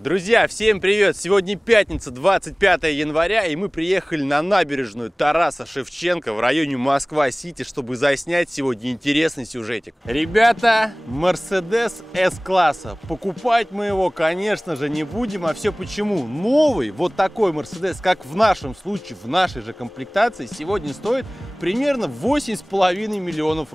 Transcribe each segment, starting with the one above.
Друзья, всем привет! Сегодня пятница, 25 января, и мы приехали на набережную Тараса Шевченко в районе Москва-Сити, чтобы заснять сегодня интересный сюжетик. Ребята, Mercedes S-класса. Покупать мы его, конечно же, не будем, а все почему? Новый, вот такой Mercedes, как в нашем случае, в нашей же комплектации, сегодня стоит примерно 8,5 миллионов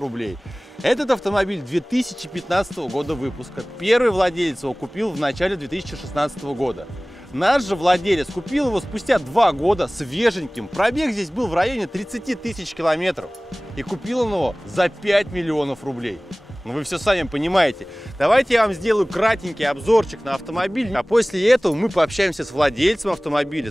рублей. Этот автомобиль 2015 года выпуска. Первый владелец его купил в начале 2016 года. Наш же владелец купил его спустя два года свеженьким. Пробег здесь был в районе 30 тысяч километров. И купил он его за 5 миллионов рублей. Ну вы все сами понимаете. Давайте я вам сделаю кратенький обзорчик на автомобиль, а после этого мы пообщаемся с владельцем автомобиля,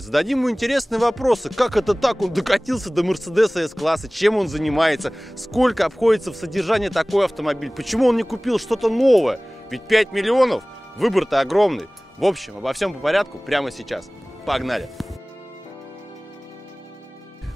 зададим ему интересные вопросы, как это так он докатился до Мерседеса S-класса, чем он занимается, сколько обходится в содержании такой автомобиль, почему он не купил что-то новое, ведь 5 миллионов, выбор-то огромный. В общем, обо всем по порядку прямо сейчас. Погнали!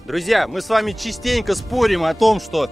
Друзья, мы с вами частенько спорим о том, что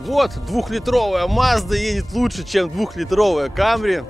вот, двухлитровая Mazda едет лучше, чем двухлитровая Camry.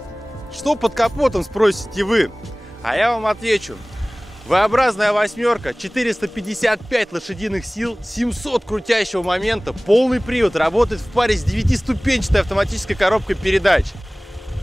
Что под капотом, спросите вы? А я вам отвечу. V-образная восьмерка, 455 лошадиных сил, 700 крутящего момента, полный привод, работает в паре с 9-ступенчатой автоматической коробкой передач.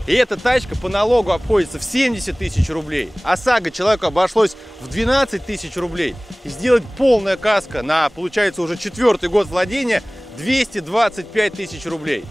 И эта тачка по налогу обходится в 70 тысяч рублей. А сага человеку обошлось в 12 тысяч рублей. И сделать полная каска на, получается, уже четвертый год владения – 225 тысяч рублей.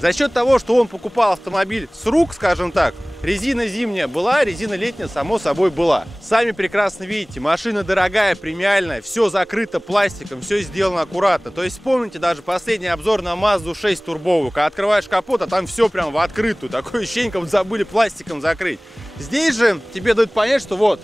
За счет того, что он покупал автомобиль с рук, скажем так, резина зимняя была, резина летняя, само собой, была. Сами прекрасно видите, машина дорогая, премиальная, все закрыто пластиком, все сделано аккуратно. То есть вспомните даже последний обзор на Mazda 6 турбовую, когда открываешь капот, а там все прям в открытую, такое ощущение, как забыли пластиком закрыть. Здесь же тебе дают понять, что вот,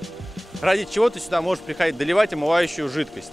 ради чего ты сюда можешь приходить доливать омывающую жидкость.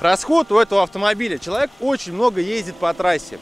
Расход у этого автомобиля. Человек очень много ездит по трассе.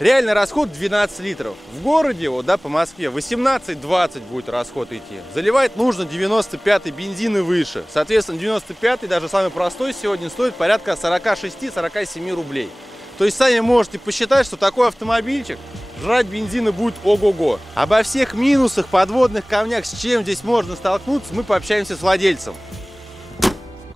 Реальный расход 12 литров. В городе, вот, да, по Москве 18-20 будет расход идти. Заливать нужно 95 бензин и выше. Соответственно, 95 даже самый простой сегодня стоит порядка 46-47 рублей. То есть сами можете посчитать, что такой автомобильчик жрать бензина будет ого-го. Обо всех минусах, подводных камнях, с чем здесь можно столкнуться, мы пообщаимся с владельцем.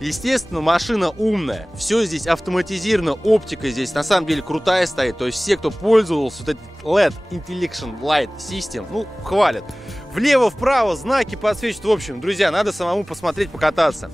Естественно, машина умная, все здесь автоматизировано, оптика здесь на самом деле крутая стоит, то есть все, кто пользовался вот этот LED Intelligent Light System, ну, хвалят. Влево-вправо знаки подсвечивают, в общем, друзья, надо самому посмотреть, покататься.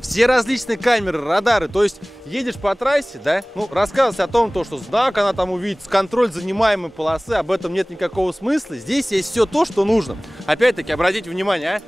Все различные камеры, радары, то есть едешь по трассе, да, ну, рассказывать о том, то, что знак она там увидит, контроль занимаемой полосы, об этом нет никакого смысла. Здесь есть все то, что нужно. Опять-таки, обратите внимание, а,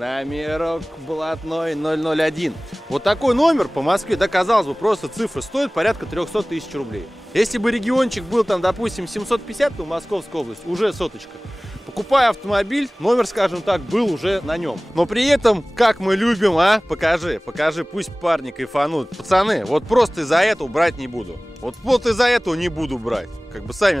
Номерок блатной 001. Вот такой номер по Москве, да, казалось бы, просто цифры стоит порядка 300 тысяч рублей. Если бы региончик был там, допустим, 750, то Московская область уже соточка. Покупая автомобиль, номер, скажем так, был уже на нем. Но при этом, как мы любим, а, покажи, покажи, пусть парни кайфанут. Пацаны, вот просто из-за этого брать не буду. Вот, вот из-за этого не буду брать. Как бы сами,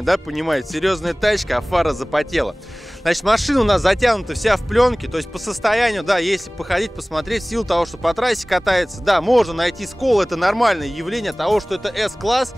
да, понимаете, серьезная тачка, а фара запотела. Значит, машина у нас затянута вся в пленке, то есть по состоянию, да, если походить, посмотреть, в силу того, что по трассе катается, да, можно найти скол, это нормальное явление того, что это S-класс,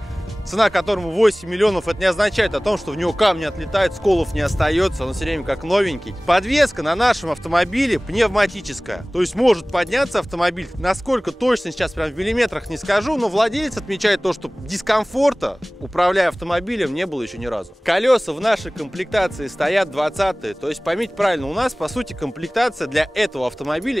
цена которому 8 миллионов, это не означает о том, что в него камни отлетают, сколов не остается, он все время как новенький. Подвеска на нашем автомобиле пневматическая, то есть может подняться автомобиль, насколько точно сейчас прям в миллиметрах не скажу, но владелец отмечает то, что дискомфорта, управляя автомобилем, не было еще ни разу. Колеса в нашей комплектации стоят 20 то есть поймите правильно, у нас по сути комплектация для этого автомобиля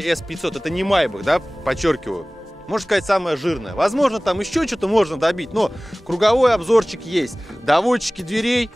S500, это не Майбах, да, подчеркиваю, можно сказать, самое жирное. Возможно, там еще что-то можно добить, но круговой обзорчик есть. Доводчики дверей,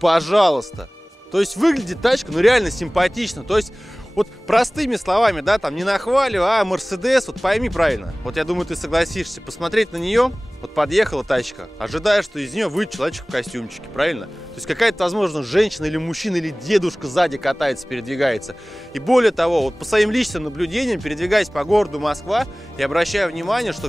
пожалуйста. То есть выглядит тачка, ну реально симпатично. То есть вот простыми словами, да, там не нахваливаю, а Мерседес, вот пойми правильно. Вот я думаю, ты согласишься посмотреть на нее, вот подъехала тачка, ожидая, что из нее выйдет человечек в костюмчике, правильно? То есть какая-то, возможно, женщина или мужчина, или дедушка сзади катается, передвигается. И более того, вот по своим личным наблюдениям, передвигаясь по городу Москва, я обращаю внимание, что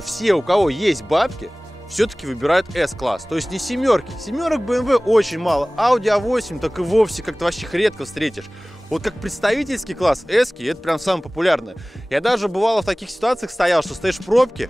все, у кого есть бабки, все-таки выбирают S-класс. То есть не семерки. Семерок BMW очень мало. Audi A8 так и вовсе как-то вообще редко встретишь. Вот как представительский класс S, это прям самое популярное. Я даже бывало в таких ситуациях стоял, что стоишь в пробке,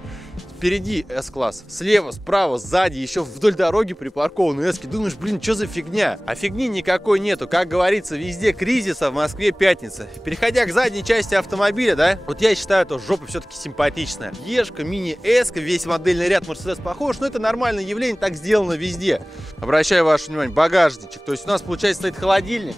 впереди S-класс, слева, справа, сзади, еще вдоль дороги припаркованы S. Думаешь, блин, что за фигня? А фигни никакой нету. Как говорится, везде кризис, а в Москве пятница. Переходя к задней части автомобиля, да, вот я считаю, что жопа все-таки симпатичная. Ешка, мини-S, весь модельный ряд Mercedes похож, но это нормальное явление, так сделано везде. Обращаю ваше внимание, багажничек. То есть у нас, получается, стоит холодильник,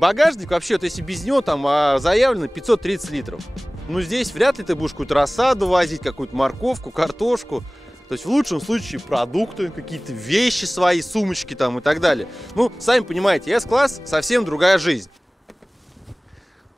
Багажник вообще, вот если без него там а, заявлено 530 литров. Ну, здесь вряд ли ты будешь какую-то рассаду возить, какую-то морковку, картошку. То есть в лучшем случае продукты, какие-то вещи свои, сумочки там и так далее. Ну, сами понимаете, S-класс совсем другая жизнь.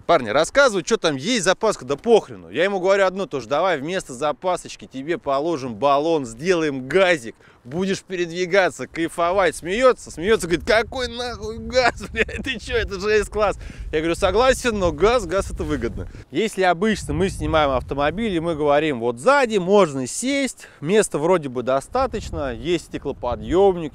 Парни, рассказывают, что там есть запаска, да похрену. Я ему говорю одно тоже, давай вместо запасочки тебе положим баллон, сделаем газик, будешь передвигаться, кайфовать. Смеется, смеется, говорит, какой нахуй газ, блядь, ты что, это же S-класс. Я говорю, согласен, но газ, газ это выгодно. Если обычно мы снимаем автомобиль и мы говорим, вот сзади можно сесть, места вроде бы достаточно, есть стеклоподъемник,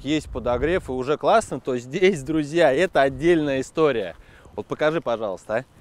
есть подогрев и уже классно, то здесь, друзья, это отдельная история. Вот покажи, пожалуйста, а.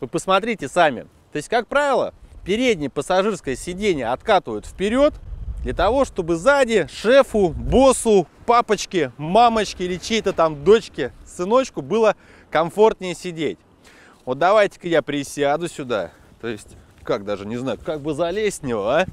Вы посмотрите сами. То есть, как правило, переднее пассажирское сиденье откатывают вперед для того, чтобы сзади шефу, боссу, папочке, мамочке или чьей-то там дочке, сыночку было комфортнее сидеть. Вот давайте-ка я присяду сюда. То есть, как даже, не знаю, как бы залезть с него, а?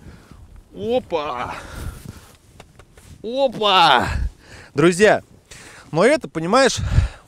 Опа! Опа! Друзья, но это, понимаешь,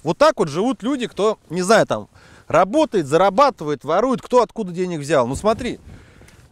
вот так вот живут люди, кто, не знаю, там, Работает, зарабатывает, ворует, кто откуда денег взял. Ну смотри,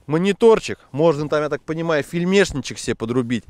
мониторчик, можно там, я так понимаю, фильмешничек себе подрубить.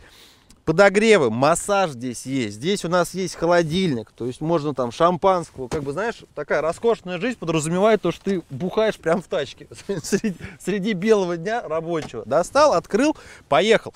Подогревы, массаж здесь есть. Здесь у нас есть холодильник, то есть можно там шампанского. Как бы, знаешь, такая роскошная жизнь подразумевает то, что ты бухаешь прям в тачке среди, среди белого дня рабочего. Достал, открыл, поехал.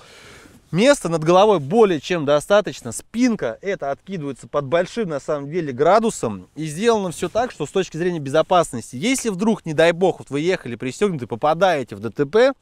Места над головой более чем достаточно. Спинка это откидывается под большим на самом деле градусом. И сделано все так, что с точки зрения безопасности, если вдруг, не дай бог, вот вы ехали пристегнуты, попадаете в ДТП,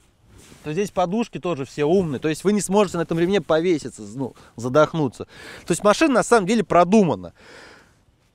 то здесь подушки тоже все умные. То есть вы не сможете на этом ремне повеситься, ну, задохнуться. То есть машина на самом деле продумана.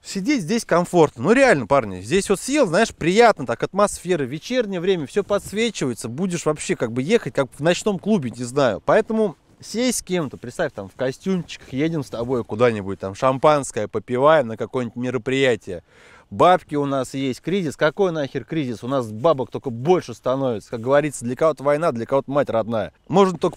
Сидеть здесь комфортно. Ну реально, парни, здесь вот сел, знаешь, приятно, так атмосфера, вечернее время, все подсвечивается, будешь вообще как бы ехать, как в ночном клубе, не знаю. Поэтому сесть с кем-то, представь, там в костюмчиках едем с тобой куда-нибудь, там шампанское попиваем на какое-нибудь мероприятие. Бабки у нас есть, кризис. Какой нахер кризис? У нас бабок только больше становится. Как говорится, для кого-то война, для кого-то мать родная. Можно только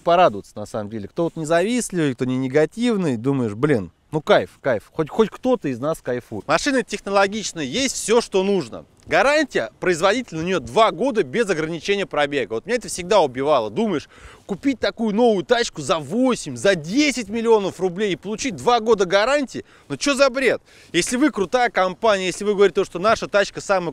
порадоваться, на самом деле. Кто вот независтливый, кто не негативный, думаешь, блин, ну кайф, кайф. Хоть, хоть кто-то из нас кайфует. Машина технологичная, есть все, что нужно. Гарантия производителя на нее 2 года без ограничения пробега. Вот меня это всегда убивало. Думаешь, купить такую новую тачку за 8, за 10 миллионов рублей и получить 2 года гарантии? Ну что за бред? Если вы крутая компания, если вы говорите, что наша тачка самая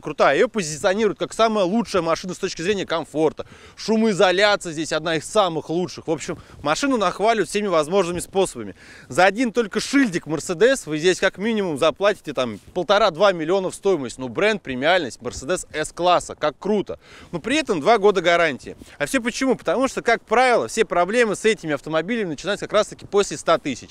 крутая, ее позиционируют как самая лучшая машина с точки зрения комфорта, шумоизоляция здесь одна из самых лучших. В общем, машину нахваливают всеми возможными способами. За один только шильдик Mercedes вы здесь как минимум заплатите там полтора-два миллиона в стоимость. Ну бренд премиальный реальность Mercedes S-класса, как круто. Но при этом два года гарантии. А все почему? Потому что, как правило, все проблемы с этими автомобилями начинаются как раз таки после 100 тысяч.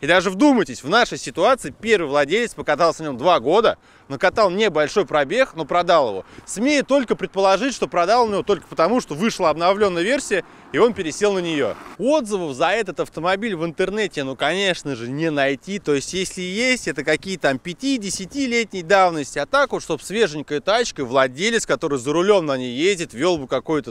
И даже вдумайтесь, в нашей ситуации первый владелец покатался на нем два года, накатал небольшой пробег, но продал его. Смею только предположить, что продал он его только потому, что вышла обновленная версия, и он пересел на нее. Отзывов за этот автомобиль в интернете, ну, конечно же, не найти. То есть, если есть, это какие там 5-10-летней давности. А так вот, чтобы свеженькая тачка, владелец, который за рулем на ней ездит, вел бы какой-то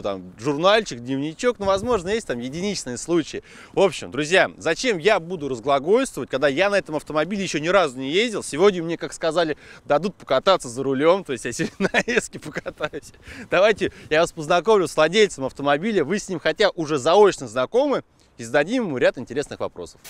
там журнальчик, дневничок. Ну, возможно, есть там единичные случаи. В общем, друзья, зачем я буду разглагольствовать, когда я на этом автомобиле еще ни разу не ездил? Сегодня мне, как сказали, дадут покататься за рулем. То есть, я сегодня на эске покатаюсь. Давайте я вас познакомлю с владельцем автомобиля. Вы с ним хотя уже заочно знакомы и зададим ему ряд интересных вопросов.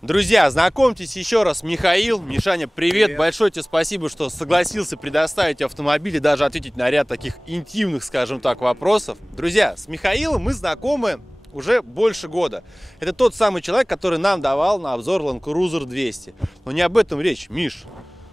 Друзья, знакомьтесь еще раз, Михаил. Мишаня, привет. привет. Большое тебе спасибо, что согласился предоставить автомобиль и даже ответить на ряд таких интимных, скажем так, вопросов. Друзья, с Михаилом мы знакомы уже больше года. Это тот самый человек, который нам давал на обзор Land Cruiser 200. Но не об этом речь, Миш.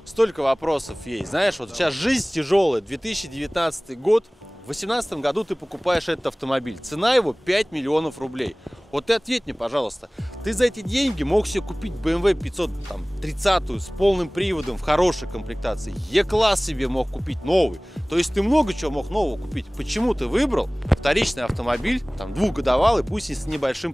Столько вопросов есть. Знаешь, вот сейчас жизнь тяжелая, 2019 год, в 2018 году ты покупаешь этот автомобиль. Цена его 5 миллионов рублей. Вот ты ответь мне, пожалуйста, ты за эти деньги мог себе купить BMW 530 с полным приводом в хорошей комплектации. Е-класс себе мог купить новый. То есть ты много чего мог нового купить. Почему ты выбрал вторичный автомобиль, там, двухгодовалый, пусть и с небольшим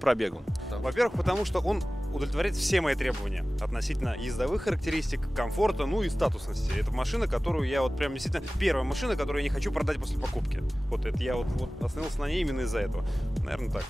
пробегом? Во-первых, потому что он удовлетворяет все мои требования относительно ездовых характеристик, комфорта, ну и статусности. Это машина, которую я вот прям действительно первая машина, которую я не хочу продать после покупки. Вот это я вот, вот остановился на ней именно из-за этого. Наверное, так.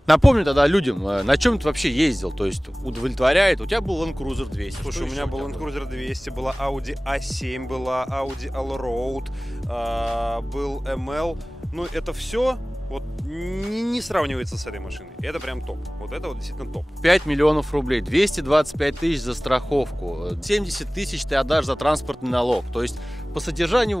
Напомню тогда людям, э, на чем ты вообще ездил, то есть удовлетворяет. У тебя был Land Cruiser 200. Слушай, Что у меня был Land? Cruiser 200, была Audi A7, была Audi Allroad, а, был ML. Ну, это все вот не, не сравнивается с этой машиной. Это прям топ. Вот это вот действительно топ. 5 миллионов рублей, 225 тысяч за страховку, э, 70 тысяч ты отдашь за транспортный налог. То есть по содержанию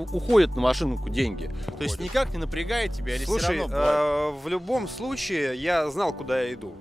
уходят на машинку деньги. То есть Уходят. никак не напрягает тебя или все Слушай, равно бывает? э, в любом случае я знал, куда я иду.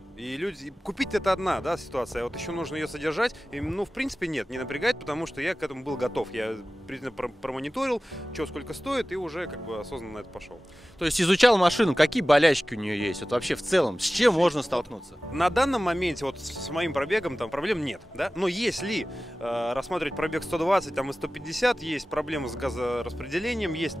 И люди... Купить это одна, да, ситуация. а Вот еще нужно ее содержать. И, ну, в принципе, нет, не напрягает, потому что я к этому был готов. Я предварительно про- промониторил, что сколько стоит, и уже как бы осознанно на это пошел. То есть изучал машину, какие болячки у нее есть, вот вообще в целом, с чем можно столкнуться? На данном моменте, вот с моим пробегом, там проблем нет, да. Но если э, рассматривать пробег 120 там, и 150, есть проблемы с газораспределением, есть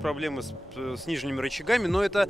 проблемы с, э, с нижними рычагами, но это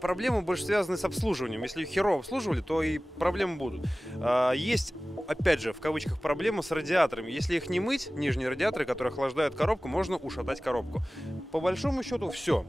проблемы больше связаны с обслуживанием. Если херово обслуживали, то и проблемы будут. А, Есть, опять же, в кавычках, проблемы с радиаторами. Если их не мыть, нижние радиаторы, которые охлаждают коробку, можно ушатать коробку. По большому счету, все.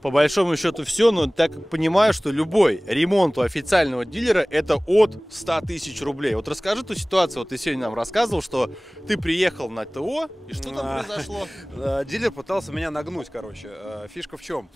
По большому счету все, но так понимаю, что любой ремонт у официального дилера это от 100 тысяч рублей. Вот расскажи ту ситуацию, вот ты сегодня нам рассказывал, что ты приехал на ТО, и что там А. произошло? Дилер пытался меня нагнуть, короче. Э, Фишка в чем?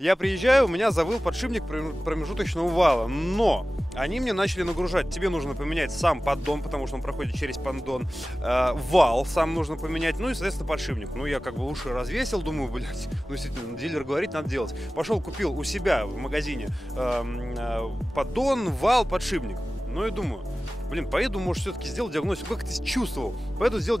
Я приезжаю, у меня завыл подшипник пром- промежуточного вала, но они мне начали нагружать. Тебе нужно поменять сам поддон, потому что он проходит через поддон. Э, вал сам нужно поменять, ну и, соответственно, подшипник. Ну, я как бы уши развесил, думаю, блядь, ну, действительно, дилер говорит, надо делать. Пошел, купил у себя в магазине эм, э, поддон, вал, подшипник. Ну, и думаю, блин, поеду, может, все-таки сделать диагностику. Как ты чувствовал? Поеду сделать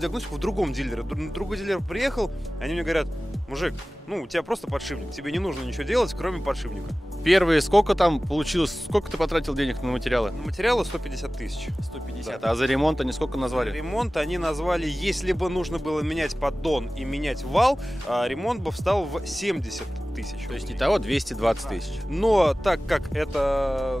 диагностику в другом дилере. Дру- Другой дилер приехал, они мне говорят, мужик, ну, у тебя просто подшипник, тебе не нужно ничего делать, кроме подшипника. Первые, сколько там получилось, сколько ты потратил денег на материалы? На материалы 150 тысяч. 150. А за ремонт они сколько назвали? Ремонт они назвали, если бы нужно было менять поддон и менять вал, а, ремонт бы встал в 70 тысяч. То есть итого 220 тысяч. Но так как это,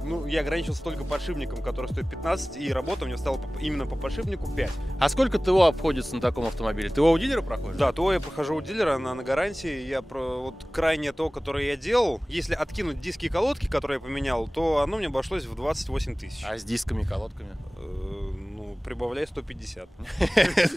ну, я ограничился только подшипником, который стоит 15, и работа мне стала по- именно по подшипнику 5. А сколько ТО обходится на таком автомобиле? ТО у дилера проходишь? Да, то я прохожу у дилера, она на гарантии. Я про вот крайнее то, которое я делал, если откинуть диски и колодки, которые я поменял, то оно мне обошлось в 28 тысяч. А с дисками, колодками? Э, Ну, прибавляй 150.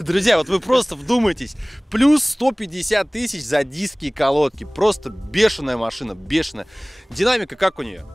Друзья, вот вы просто вдумайтесь. Плюс 150 тысяч за диски и колодки. Просто бешеная машина, бешеная. Динамика как у нее?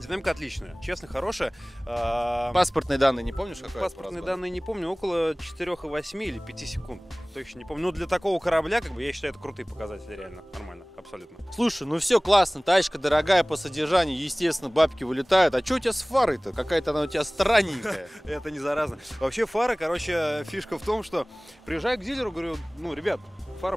Динамика отличная, честно, хорошая. А, Паспортные данные не помнишь, какая Паспортные данные не помню, около 4,8 или 5 секунд. Точно не помню. Но для такого корабля, как бы, я считаю, это крутые показатели, реально. Нормально, абсолютно. Слушай, ну все классно, тачка дорогая по содержанию, естественно, бабки вылетают. А что у тебя с фарой-то? Какая-то она у тебя странненькая. Это не заразно. Вообще фара, короче, фишка в том, что приезжаю к дилеру, говорю, ну, ребят, фара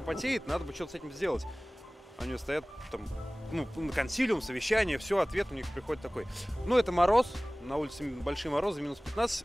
потеет, надо бы что-то с этим сделать. Они стоят там, ну, на консилиум, совещание, все, ответ у них приходит такой. Ну, это мороз, на улице большие морозы, минус 15,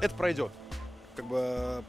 это пройдет. Как бы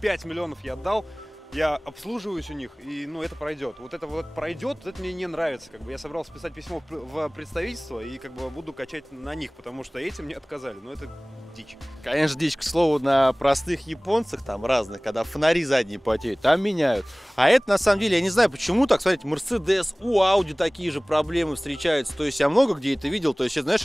5 миллионов я отдал, я обслуживаюсь у них, и, ну, это пройдет. Вот это вот пройдет, вот это мне не нравится. Как бы я собрался писать письмо в пр- в представительство и как бы буду качать на них, потому что этим мне отказали. Но это дичь. Конечно, дичь, к слову, на простых японцах, там разных, когда фонари задние потеют, там меняют. А это, на самом деле, я не знаю, почему так, смотрите, Mercedes, у Audi такие же проблемы встречаются. То есть я много где это видел, то есть, знаешь,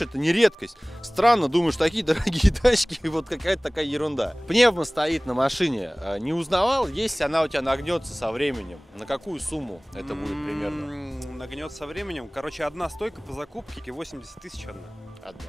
это не редкость. Странно, думаешь, такие дорогие тачки, и вот какая-то такая ерунда. Пневма стоит на машине. А, Не узнавал, если она у тебя нагнется со временем, на какую сумму это будет примерно? М, Нагнет со временем. Короче, одна стойка по закупке 80 тысяч одна. Одна.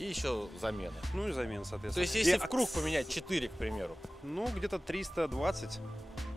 И еще замена. Ну и замена, То соответственно. есть, если И, в круг поменять 4, к примеру. Ну, где-то 320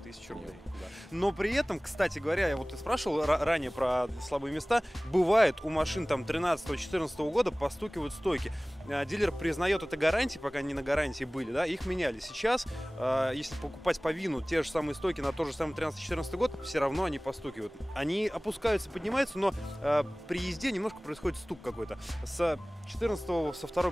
тысяч рублей. Да. Но при этом, кстати говоря, я вот ты спрашивал ра- ранее про слабые места, бывает у машин там 13-14 года постукивают стойки. Э, дилер признает это гарантии, пока они на гарантии были, да, их меняли. Сейчас, э, если покупать по вину те же самые стойки на тот же самый 13-14 год, все равно они постукивают. Они опускаются, поднимаются, но э, при езде немножко происходит стук какой-то. С 14 со второй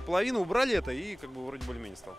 половины убрали это и как бы вроде более-менее стало.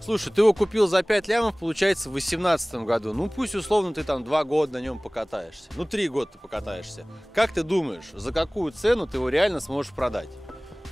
Слушай, ты его купил за 5 лямов, получается, в 2018 году. Ну, пусть условно ты там 2 года на нем покатаешься. Ну, 3 года ты покатаешься. Как ты думаешь, за какую цену ты его реально сможешь продать?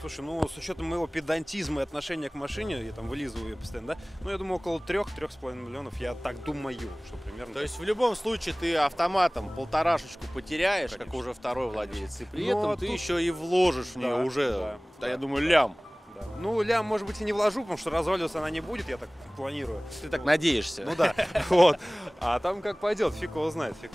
Слушай, ну с учетом моего педантизма и отношения к машине, я там вылизываю ее постоянно, да, ну я думаю, около 3-3,5 миллионов, я так думаю, что примерно. То есть в любом случае ты автоматом полторашечку потеряешь, Конечно. как уже второй владелец, и при ну, этом а ты тут... еще и вложишь в нее да, уже, да, да, да, я думаю, лям. Да. Ну, лям, может быть, и не вложу, потому что разваливаться она не будет, я так планирую. Ты так надеешься. Ну да, вот. А там как пойдет, фиг его знает, фиг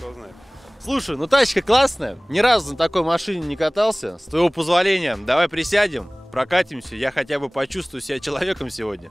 его знает. Слушай, ну тачка классная. Ни разу на такой машине не катался. С твоего позволения, давай присядем, прокатимся. Я хотя бы почувствую себя человеком сегодня.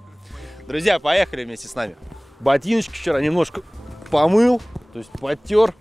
Друзья, поехали вместе с нами. Ботиночки вчера немножко помыл, то есть потер.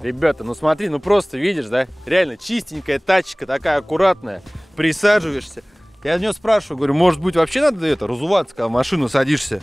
Ребята, ну смотри, ну просто видишь, да? Реально чистенькая тачка, такая аккуратная. Присаживаешься. Я у него спрашиваю, говорю, может быть вообще надо это, разуваться, когда в машину садишься?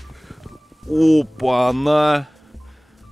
Опа-на!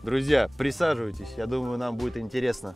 Друзья, присаживайтесь, я думаю, нам будет интересно.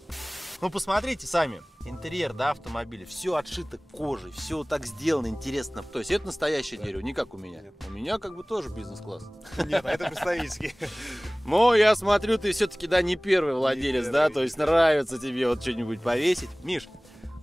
Ну, посмотрите сами, интерьер, да, автомобиля, все отшито кожей, все так сделано интересно. То есть это настоящее да. дерево, не как у меня. Нет. У меня как бы тоже бизнес-класс. Нет, а это представительский. Ну, я смотрю, ты все-таки, да, не первый владелец, да, то есть нравится тебе вот что-нибудь повесить. Миш,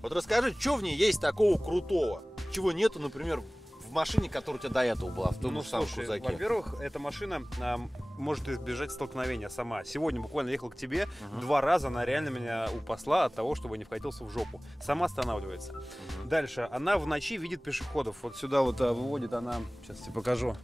вот расскажи, что в ней есть такого крутого, чего нету, например, машине, которая у тебя до этого была, в том ну, самом крузаке? Во-первых, эта машина а, может избежать столкновения сама. Сегодня буквально ехал к тебе, uh-huh. два раза она реально меня упасла от того, чтобы не вкатился в жопу. Сама останавливается. Uh-huh. Дальше, она в ночи видит пешеходов. Вот сюда вот а, выводит она, сейчас тебе покажу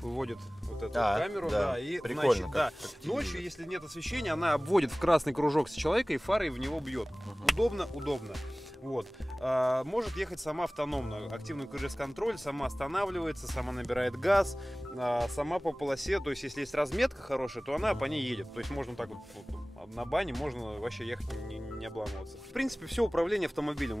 выводит вот эту а, камеру, да, да и прикольно. Ночью, да. Ночью, если нет освещения, она обводит в красный кружок с человека и фарой в него бьет. Угу. Удобно, удобно. Вот. А, может ехать сама автономно. Активный круиз-контроль, сама останавливается, сама набирает газ, а, сама по полосе. То есть, если есть разметка хорошая, то она по ней едет. То есть, можно так вот, вот на бане, можно вообще ехать не, не обламываться. В принципе, все управление автомобилем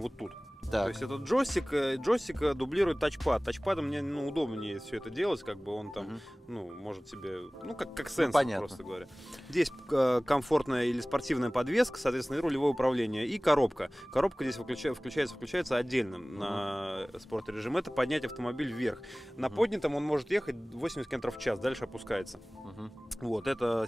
вот тут. Так. То есть этот джойстик, э, джойстик э, дублирует тачпад. Тачпадом мне ну, удобнее все это делать, как бы он там, угу. ну, может себе, ну, как, как сенсор, ну, просто говоря. Здесь э, комфортная или спортивная подвеска, соответственно, и рулевое управление, и коробка. Коробка здесь выключается, включается, включается отдельно угу. на спорт-режим. Это поднять автомобиль вверх. На угу. поднятом он может ехать 80 км в час, дальше опускается. Угу. Вот, это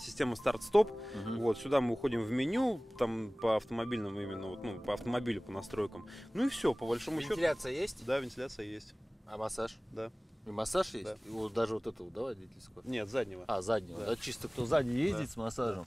система старт-стоп. Угу. Вот, сюда мы уходим в меню, там по автомобильному именно, вот, ну, по автомобилю, по настройкам. Ну и все, по большому вентиляция счету. Вентиляция есть? Да, вентиляция есть. А массаж? Да. И массаж есть? Да. И вот даже вот этого, да, водительского? Нет, заднего. А, заднего, да. да чисто кто сзади ездит да. с массажем.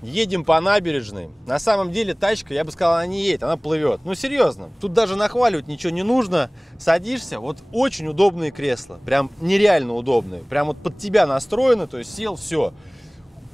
Едем по набережной. На самом деле тачка, я бы сказал, она не едет, она плывет. Ну, серьезно, тут даже нахваливать ничего не нужно. Садишься, вот очень удобные кресла, прям нереально удобные. Прям вот под тебя настроено, то есть сел, все.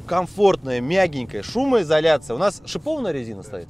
Комфортная, мягенькая, шумоизоляция. У нас шипованная резина стоит.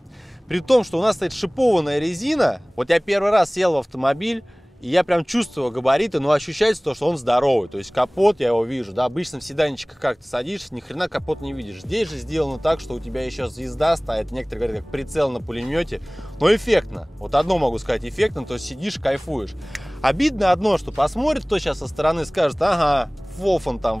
При том, что у нас стоит шипованная резина, вот я первый раз сел в автомобиль, и я прям чувствую габариты, но ощущается то, что он здоровый. То есть капот, я его вижу, да, обычно в седанчиках как ты садишься, ни хрена капот не видишь. Здесь же сделано так, что у тебя еще звезда стоит, некоторые говорят, как прицел на пулемете, но эффектно. Вот одно могу сказать, эффектно, то есть сидишь, кайфуешь. Обидно одно, что посмотрит кто сейчас со стороны, скажет, ага, Фофан там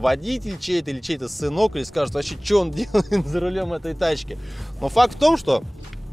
водитель чей-то или чей-то сынок, или скажет вообще, что он делает за рулем этой тачки. Но факт в том, что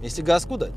если газку дать.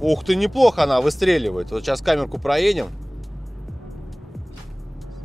Ух ты, неплохо она выстреливает. Вот сейчас камерку проедем.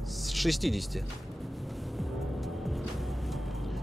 С 60.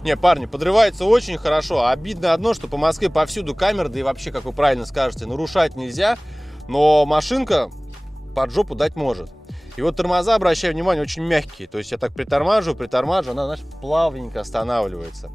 Не, парни, подрывается очень хорошо. Обидно одно, что по Москве повсюду камеры, да и вообще, как вы правильно скажете, нарушать нельзя. Но машинка под жопу дать может. И вот тормоза, обращаю внимание, очень мягкие. То есть я так притормаживаю, притормаживаю, она, знаешь, плавненько останавливается.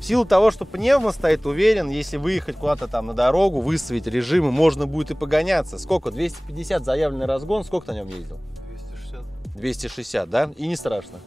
В силу того, что пневмо стоит, уверен, если выехать куда-то там на дорогу, выставить режимы, можно будет и погоняться. Сколько? 250 заявленный разгон, сколько на нем ездил? 260. 260, да? И не страшно.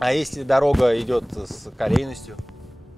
А если дорога идет с колейностью?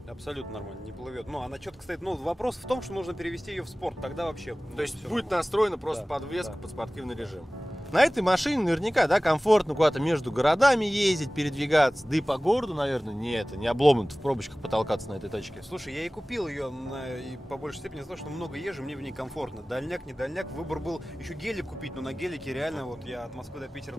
Абсолютно нормально, не плывет. Ну, она четко стоит. Ну, вопрос в том, что нужно перевести ее в спорт, тогда вообще. То есть будет нормально. настроена просто да, подвеска да. под спортивный режим. На этой машине наверняка, да, комфортно куда-то между городами ездить, передвигаться. Да и по городу, наверное, не это, не обломнут в пробочках потолкаться на этой тачке. Слушай, я и купил ее на, и по большей степени за то, что много езжу, мне в ней комфортно. Дальняк, не дальняк. Выбор был еще гелик купить, но на гелике реально вот я от Москвы до Питера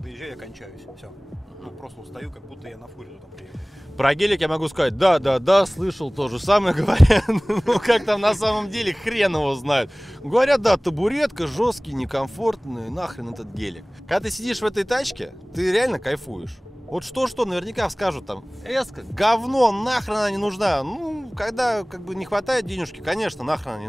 доезжаю, я кончаюсь. Все. Ну, просто устаю, как будто я на фуре туда приехал. Про гелик я могу сказать, да, да, да, слышал то же самое, говорят. Ну, как там на самом деле, хрен его знает. Говорят, да, табуретка, жесткий, некомфортный, нахрен этот гелик. Когда ты сидишь в этой тачке, ты реально кайфуешь. Вот что-что, наверняка скажут там, эска, говно, нахрен она не нужна. Ну, когда как бы не хватает денежки, конечно, нахрен она не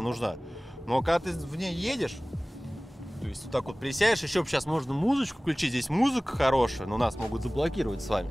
нужна. Но когда ты в ней едешь, то есть вот так вот присядешь, еще сейчас можно музычку включить, здесь музыка хорошая, но нас могут заблокировать с вами.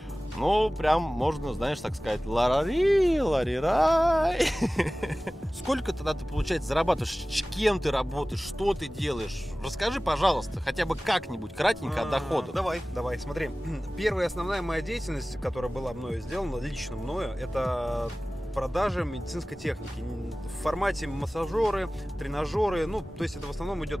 Ну, прям можно, знаешь, так сказать, ларари, ларирай. Сколько тогда ты, получается, зарабатываешь? С кем ты работаешь? Что ты делаешь? Расскажи, пожалуйста, хотя бы как-нибудь, кратенько от А, дохода. Давай, давай, смотри. Первая основная моя деятельность, которая была мною сделана, лично мною, это продажа медицинской техники в формате массажеры, тренажеры. Ну, то есть это в основном идет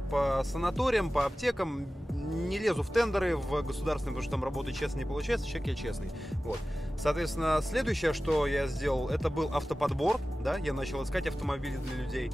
по санаториям, по аптекам. Не лезу в тендеры в государственные, потому что там работать честно не получается, человек я честный. Вот. Соответственно, следующее, что я сделал, это был автоподбор. Да? Я начал искать автомобили для людей.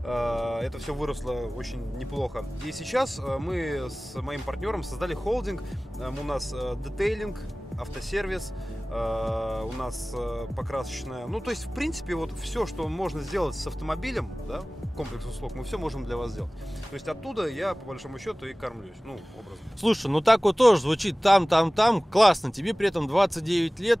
Э, Это все выросло очень неплохо. И сейчас э, мы с моим партнером создали холдинг. Э, У нас детейлинг, автосервис, у нас покрасочная. Ну, то есть, в принципе, вот все, что можно сделать с автомобилем, да, комплекс услуг, мы все можем для вас сделать. То есть оттуда я, по большому счету, и кормлюсь. Ну, образно. Слушай, ну так вот тоже звучит там, там, там, классно. Тебе при этом 29 лет,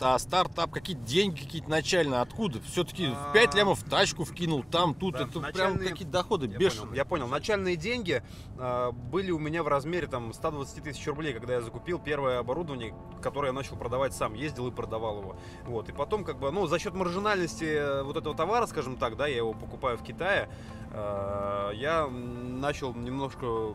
а стартап, какие-то деньги какие-то начальные. Откуда? Все-таки в 5 А. лямов тачку вкинул, там, тут. Да, это прям начальные- какие-то доходы Я бешеные. понял, я понял. Начальные деньги э, были у меня в размере там 120 тысяч рублей, когда я закупил первое оборудование, которое я начал продавать сам, ездил и продавал его. Вот. И потом, как бы, ну, за счет маржинальности э, вот этого товара, скажем так, да, я его покупаю в Китае, я начал немножко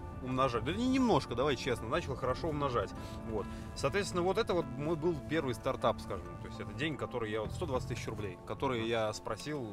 умножать. Да не немножко, давай честно, начал хорошо умножать. Вот. Соответственно, вот это вот мой был первый стартап, скажем. То есть это деньги, которые я вот 120 тысяч рублей, которые я спросил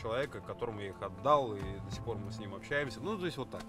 человека, которому я их отдал, и до сих пор мы с ним общаемся. Ну, то есть вот так.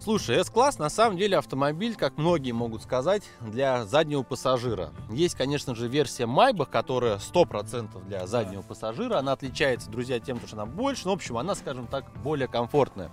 Слушай, S-класс на самом деле автомобиль, как многие могут сказать, для заднего пассажира. Есть, конечно же, версия Maybach, которая 100% для заднего пассажира. Она отличается, друзья, тем, что она больше, но, в общем, она, скажем так, более комфортная.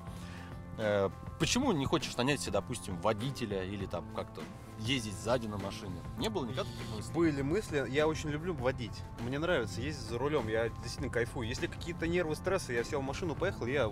Э, Почему не хочешь нанять себе, допустим, водителя или там как-то ездить сзади на машине? Не было никогда таких мыслей? Были мысли, я очень люблю водить. Мне нравится ездить за рулем, я действительно кайфую. Если какие-то нервы, стрессы, я сел в машину, поехал, я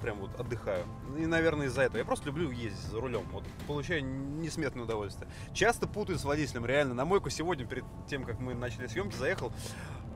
прям вот отдыхаю. И, наверное, из-за этого. Я просто люблю ездить за рулем. Вот получаю несметное удовольствие. Часто путаю с водителем, реально. На мойку сегодня, перед тем, как мы начали съемки, заехал.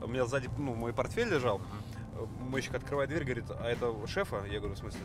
У меня сзади, ну, мой портфель лежал. Мойщик открывает дверь, говорит, а это шефа? Я говорю, в смысле?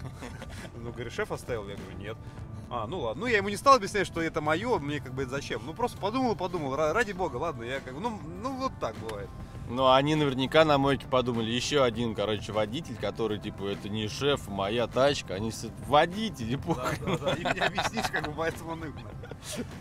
Ну, говорит, шеф оставил? Я говорю, нет. А, ну ладно. Ну, я ему не стал объяснять, что это мое, мне как бы это зачем. Ну, просто подумал, подумал, ра- ради бога, ладно, я как бы, ну, ну вот так бывает. Ну, они наверняка на мойке подумали, еще один, короче, водитель, который, типа, это не шеф, моя тачка. Они все водители, Да, похуй. да, да. И не объяснишь, как бы поэтому нудно.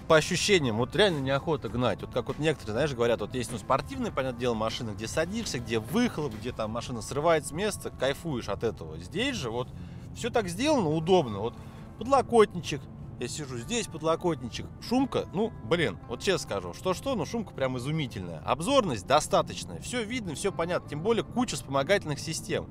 По ощущениям, вот реально неохота гнать. Вот как вот некоторые, знаешь, говорят, вот есть ну, спортивные, понятное дело, машины, где садишься, где выхлоп, где там машина срывает с места, кайфуешь от этого. Здесь же вот все так сделано удобно. Вот подлокотничек, я сижу здесь, подлокотничек. Шумка, ну, блин, вот честно скажу, что-что, но шумка прям изумительная. Обзорность достаточная, все видно, все понятно, тем более куча вспомогательных систем.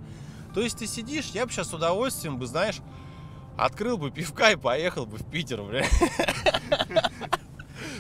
То есть ты сидишь, я бы сейчас с удовольствием бы, знаешь, открыл бы пивка и поехал бы в Питер, бля.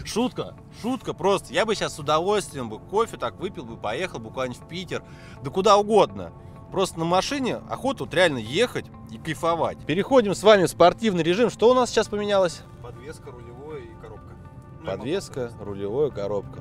Шутка, шутка просто. Я бы сейчас с удовольствием бы кофе так выпил бы, поехал куда-нибудь в Питер, да куда угодно. Просто на машине охота вот реально ехать и кайфовать. Переходим с вами в спортивный режим. Что у нас сейчас поменялось? Подвеска, рулевое и коробка. Ну, Подвеска, рулевая коробка.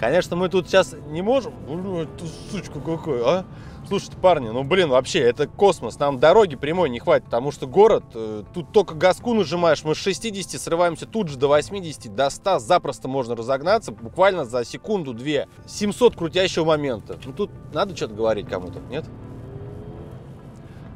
Конечно, мы тут сейчас не можем... Блин, ты сучка какой, а? Слушайте, парни, ну блин, вообще, это космос. Нам дороги прямой не хватит, потому что город, э, тут только газку нажимаешь, мы с 60 срываемся тут же до 80, до 100 запросто можно разогнаться, буквально за секунду-две. 700 крутящего момента. Ну тут надо что-то говорить кому-то, нет?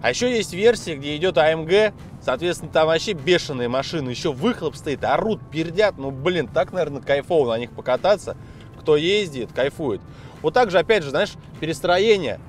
А еще есть версия, где идет AMG, соответственно, там вообще бешеные машины, еще выхлоп стоит, орут, пердят, ну, блин, так, наверное, кайфово на них покататься. Кто ездит, кайфует. Вот так же, опять же, знаешь, перестроение.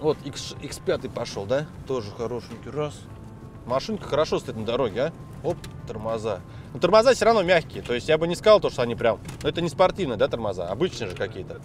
Вот X, X5 пошел, да? Тоже хорошенький, раз. Машинка хорошо стоит на дороге, а? Оп, тормоза. Но тормоза все равно мягкие. То есть я бы не сказал то, что они прям... Ну это не спортивные, да, тормоза? Обычные же какие-то.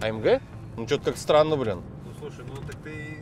АМГ? Ну что-то как странно, блин. Ну слушай, ну так ты,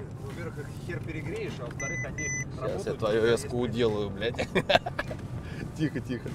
их хер перегреешь, а во-вторых, они Сейчас я твою эску уделаю, блядь. Тихо, тихо.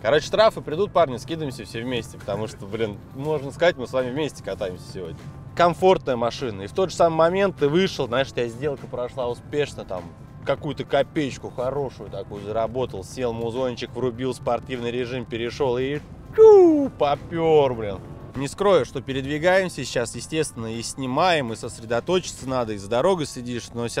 Короче, штрафы придут, парни, скидываемся все вместе, потому что, блин, можно сказать, мы с вами вместе катаемся сегодня. Комфортная машина. И в тот же самый момент ты вышел, знаешь, у тебя сделка прошла успешно, там, какую-то копеечку хорошую такую заработал, сел музончик, врубил спортивный режим, перешел и чу, попер, блин. Не скрою, что передвигаемся сейчас, естественно, и снимаем, и сосредоточиться надо, и за дорогой сидишь, но все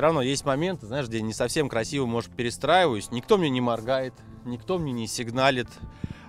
равно есть моменты, знаешь, где не совсем красиво, может, перестраиваюсь, никто мне не моргает, никто мне не сигналит.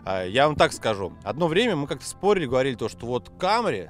А, Я вам так скажу, одно время мы как-то спорили, говорили то, что вот Камри,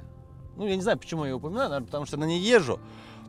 ну, я не знаю, почему я ее упоминаю, наверное, потому что на ней езжу,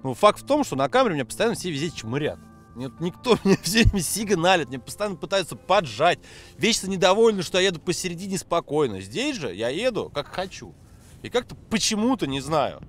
но факт в том, что на Камри меня постоянно все везде чмырят. Нет, никто мне все время сигналит, мне постоянно пытаются поджать. Вечно недовольны, что я еду посередине спокойно. Здесь же я еду как хочу. И как-то почему-то, не знаю,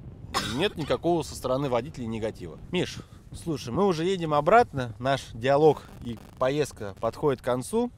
нет никакого со стороны водителей негатива. Миш, слушай, мы уже едем обратно, наш диалог и поездка подходит к концу.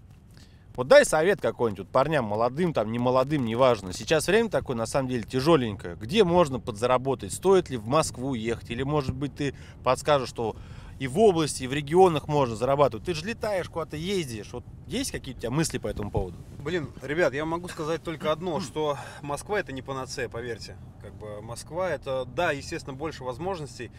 Вот дай совет какой-нибудь вот парням молодым, там, не молодым, неважно. Сейчас время такое, на самом деле, тяжеленькое. Где можно подзаработать? Стоит ли в Москву ехать? Или, может быть, ты подскажешь, что и в области, и в регионах можно зарабатывать. Ты же летаешь, куда-то ездишь. Вот есть какие-то у тебя мысли по этому поводу? Блин, ребят, я могу сказать только одно, что Москва это не панацея, поверьте. Как бы Москва это, да, естественно, больше возможностей,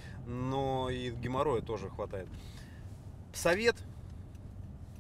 но и геморроя тоже хватает. Совет.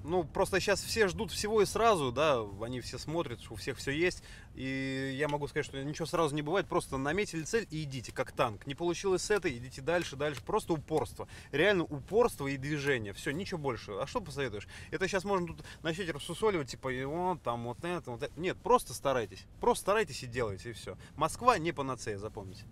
Ну, просто сейчас все ждут всего и сразу, да, они все смотрят, у всех все есть. И я могу сказать, что ничего сразу не бывает, просто наметили цель и идите, как танк. Не получилось с этой, идите дальше, дальше. Просто упорство. Реально упорство и движение. Все, ничего больше. А что посоветуешь? Это сейчас можно тут начать рассусоливать, типа, и вот там, вот это, вот это. Нет, просто старайтесь. Просто старайтесь и делайте, и все. Москва не панацея, запомните.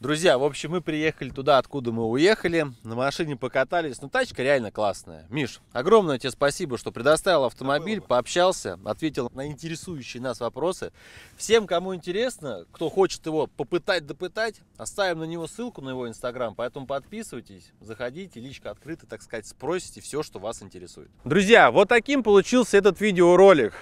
Друзья, в общем, мы приехали туда, откуда мы уехали. На машине покатались. Ну, тачка реально классная. Миш, огромное тебе спасибо, что предоставил автомобиль, пообщался, ответил на интересующие нас вопросы. Всем, кому интересно, кто хочет его попытать, допытать, оставим на него ссылку на его инстаграм, поэтому подписывайтесь, заходите, личка открыта, так сказать, спросите все, что вас интересует. Друзья, вот таким получился этот видеоролик.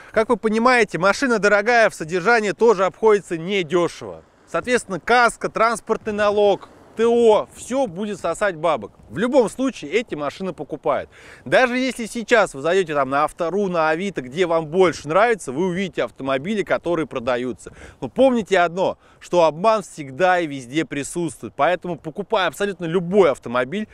Как вы понимаете, машина дорогая, в содержании тоже обходится недешево. Соответственно, каска, транспортный налог, ТО, все будет сосать бабок. В любом случае эти машины покупают. Даже если сейчас вы зайдете там на Автору, на Авито, где вам больше нравится, вы увидите автомобили, которые продаются. Но помните одно, что обман всегда и везде присутствует. Поэтому покупая абсолютно любой автомобиль,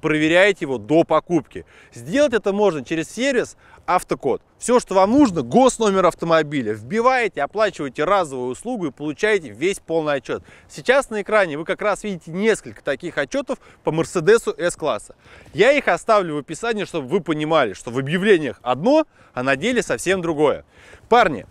проверяйте его до покупки. Сделать это можно через сервис Автокод. Все, что вам нужно, госномер автомобиля. Вбиваете, оплачиваете разовую услугу и получаете весь полный отчет. Сейчас на экране вы как раз видите несколько таких отчетов по Мерседесу S-класса. Я их оставлю в описании, чтобы вы понимали, что в объявлениях одно, а на деле совсем другое. Парни,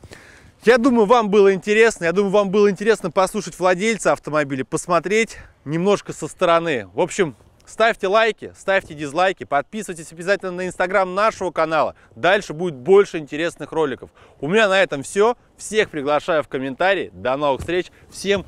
я думаю, вам было интересно. Я думаю, вам было интересно послушать владельца автомобиля, посмотреть немножко со стороны. В общем, Ставьте лайки, ставьте дизлайки, подписывайтесь обязательно на инстаграм нашего канала. Дальше будет больше интересных роликов. У меня на этом все. Всех приглашаю в комментарии. До новых встреч. Всем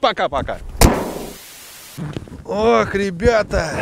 пока-пока. Ох, ребята,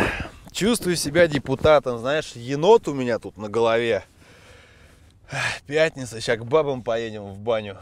чувствую себя депутатом. Знаешь, енот у меня тут на голове. Пятница, сейчас к бабам поедем в баню.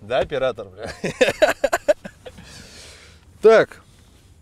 Да, оператор? Бля? Так,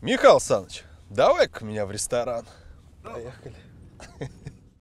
Михаил Саныч, давай-ка меня в ресторан. Поехали.